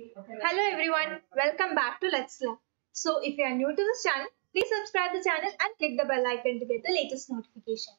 Hello everyone, welcome back to Let's Learn. So if you are new to this channel, please subscribe the channel and click the bell icon to get the latest notification.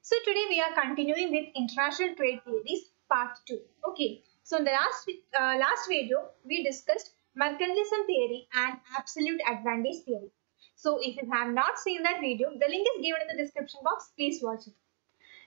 So today we are continuing with international trade theories part 2. Okay, so in the last uh, last video we discussed mercantilism theory and absolute advantage theory. So if you have not seen that video, the link is given in the description box. Please watch it.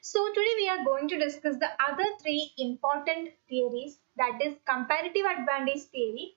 So today we are going to discuss the other three important theories that is comparative advantage theory,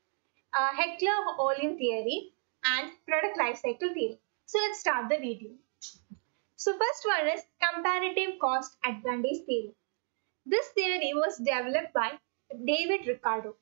uh, Heckscher-Ohlin theory and product life cycle theory. So let's start the video. So first one is comparative cost advantage theory. This theory was developed by David Ricardo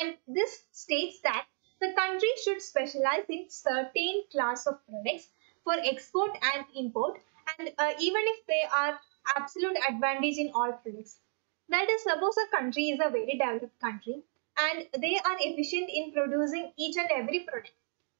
and this states that the country should specialize in certain class of products for export and import and uh, even if they are absolute advantage in all products. That is, suppose a country is a very developed country and they are efficient in producing each and every product,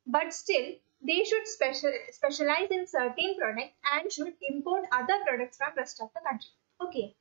but still they should special, specialize in certain product and should import other products from rest of the country. Okay.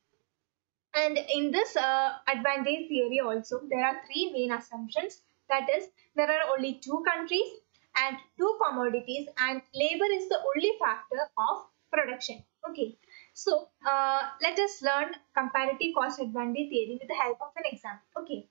And in this uh, advantage theory also, there are three main assumptions. That is, there are only two countries and two commodities and labor is the only factor of production. Okay. So uh, let us learn comparative cost advantage theory with the help of an example. Okay.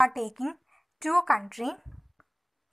are taking two country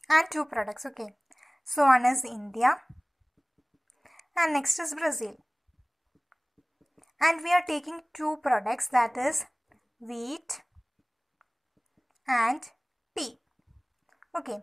and two products. Okay. So one is india and next is brazil. And we are taking two products that is wheat and tea. Okay.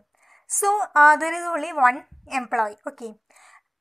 So uh, there is only one employee. Okay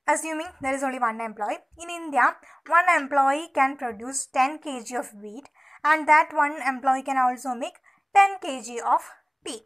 assuming there is only one employee in india one employee can produce 10 kg of wheat and that one employee can also make 10 kg of tea.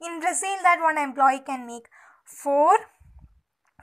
In Brazil, that one employee can make 4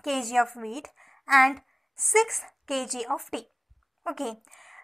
kg of wheat and 6 kg of tea. Okay,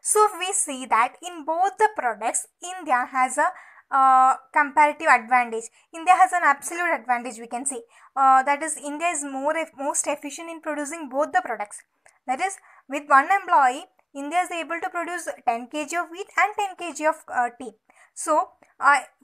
so we see that in both the products, India has a uh, comparative advantage. India has an absolute advantage, we can say. Uh, that is, India is more most efficient in producing both the products. That is, with one employee, India is able to produce 10 kg of wheat and 10 kg of uh, tea. So,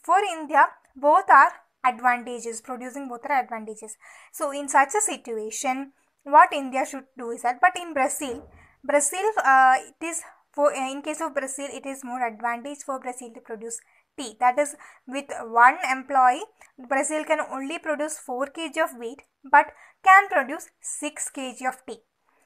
for India, both are advantages, producing both are advantages. So, in such a situation, what India should do is that, but in Brazil, Brazil, uh, it is for, in case of Brazil, it is more advantage for Brazil to produce tea. That is, with one employee, Brazil can only produce 4 kg of wheat, but can produce 6 kg of tea.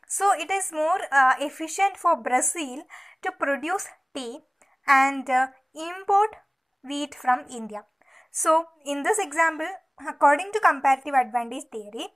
So, it is more uh, efficient for Brazil to produce tea and uh, import wheat from India. So, in this example, according to comparative advantage theory,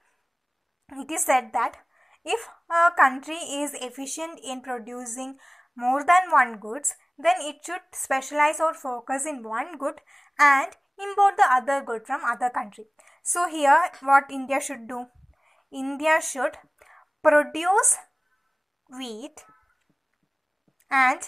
it is said that if a country is efficient in producing more than one goods, then it should specialize or focus in one good and import the other good from other country. So, here what India should do? India should produce wheat and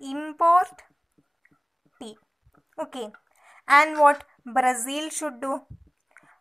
import tea. Okay. And what brazil should do?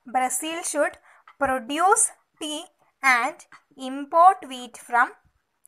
Brazil should produce tea and import wheat from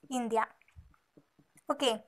india. Okay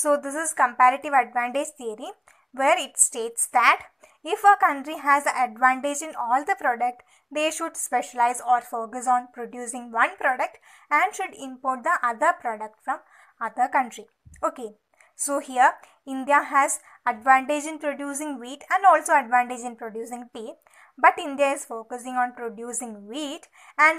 so this is comparative advantage theory where it states that if a country has an advantage in all the product they should specialize or focus on producing one product and should import the other product from other country okay so here India has advantage in producing wheat and also advantage in producing tea. But India is focusing on producing wheat and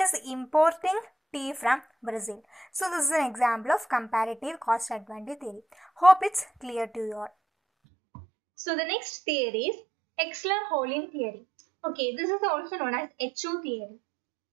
is importing tea from Brazil. So this is an example of comparative cost advantage theory. Hope it's clear to you all. So the next theory is Heckscher-Ohlin theory. Okay, this is also known as HO theory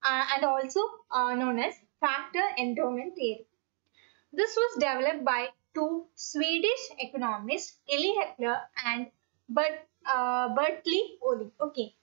uh, and also uh, known as factor endowment theory. This was developed by two Swedish economists, Eli Heckscher and Bert, uh, Bertil Ohlin. Okay.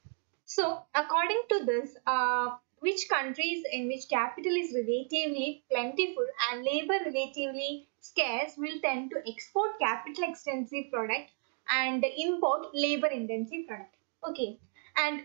So, according to this, uh, which countries in which capital is relatively plentiful and labor relatively scarce will tend to export capital extensive product and import labor intensive product. Okay. And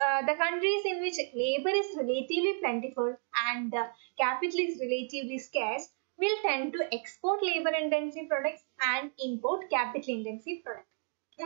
uh, the countries in which labor is relatively plentiful and uh, capital is relatively scarce will tend to export labor intensive products and import capital intensive products.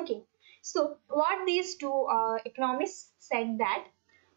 Okay. So what these two uh, economists said that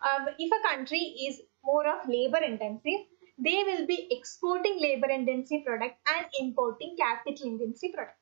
uh, if a country is more of labor intensive, they will be exporting labor intensive product and importing capital intensive product.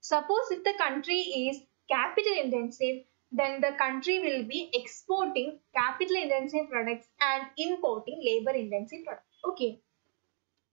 Suppose if the country is capital intensive, then the country will be exporting capital intensive products and importing labor intensive products. Okay.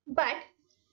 But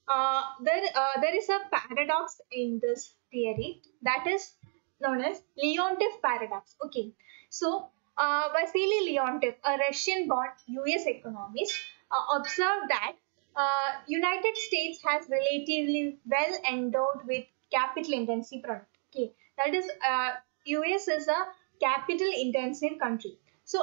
uh, there, uh, there is a paradox in this theory that is known as Leontief paradox. Okay. So, uh, Vasily Leontief, a Russian-born US economist, uh, observed that uh, United States has relatively well endowed with capital intensive product. Okay, that is, uh, US is a capital intensive country. So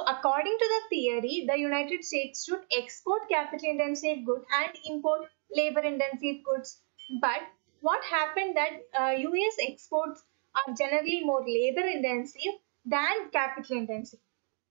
according to the theory, the United States should export capital intensive goods and import labor intensive goods. But what happened that uh, US exports are generally more labor intensive than capital intensive.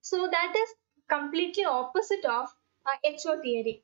So that is completely opposite of uh, HO theory.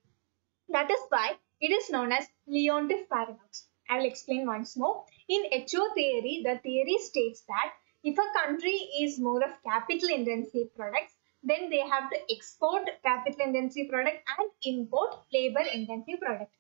That is why it is known as Leontief paradox. I will explain once more. In HO theory, the theory states that if a country is more of capital intensive products, then they have to export capital intensive product and import labor intensive product.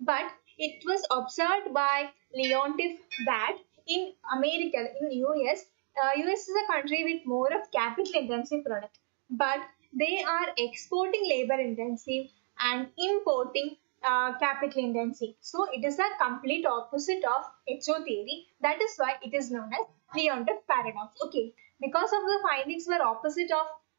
But it was observed by Leontief that in America, in US, uh, US is a country with more of capital intensive product, but they are exporting labor intensive and importing uh, capital intensive. So it is a complete opposite of HO theory. That is why it is known as Leontief paradox. Okay, because of the findings were opposite of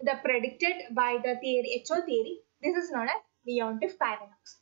the predicted by the theory HO theory, this is known as Leontief paradox.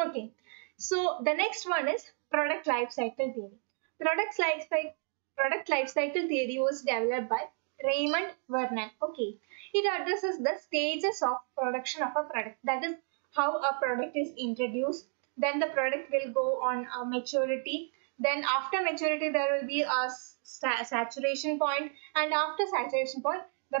Okay, so the next one is product life cycle theory. Product life cycle product life cycle theory was developed by Raymond Vernon. Okay, it addresses the stages of production of a product. That is how a product is introduced. Then the product will go on a maturity. Then after maturity, there will be a saturation point, and after saturation point, the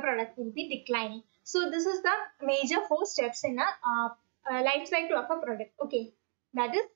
product will be declining. So this is the major four steps in a, life cycle of a product. Okay, that is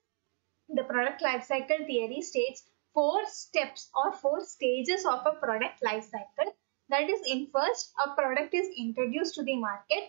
the product life cycle theory states four steps or four stages of a product life cycle. That is, in first, a product is introduced to the market,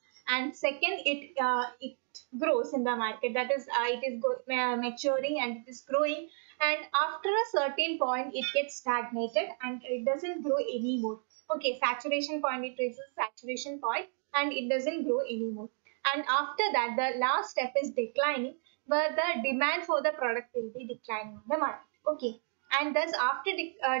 and second, it uh, it grows in the market. That is, uh, it is uh, maturing and it is growing, and after a certain point, it gets stagnated and it doesn't grow anymore. Okay, saturation point, it reaches saturation point and it doesn't grow anymore. And after that, the last step is declining, where the demand for the product will be declining in the market. Okay, and thus after de uh,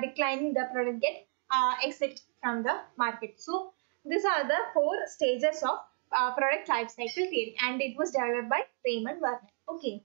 declining the product get uh, exit from the market. So these are the four stages of uh, product life cycle theory and it was developed by Raymond Vernon okay.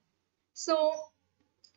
So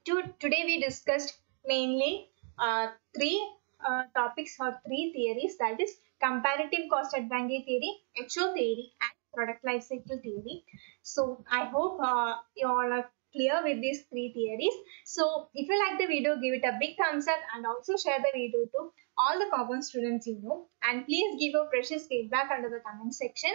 to, today we discussed mainly uh, three uh, topics or three theories that is comparative cost advantage theory HO theory and product life cycle theory. So i hope uh, you all are clear with these three theories. So if you like the video, give it a big thumbs up and also share the video to all the common students you know. And please give your precious feedback under the comment section.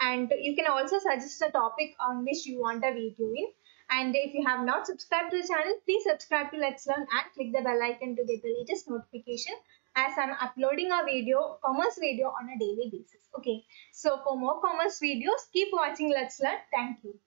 And you can also suggest a topic on which you want a video in. And if you have not subscribed to the channel, please subscribe to Let's Learn and click the bell icon to get the latest notification as I'm uploading a video, commerce video on a daily basis. Okay, so for more commerce videos, keep watching Let's Learn. Thank you.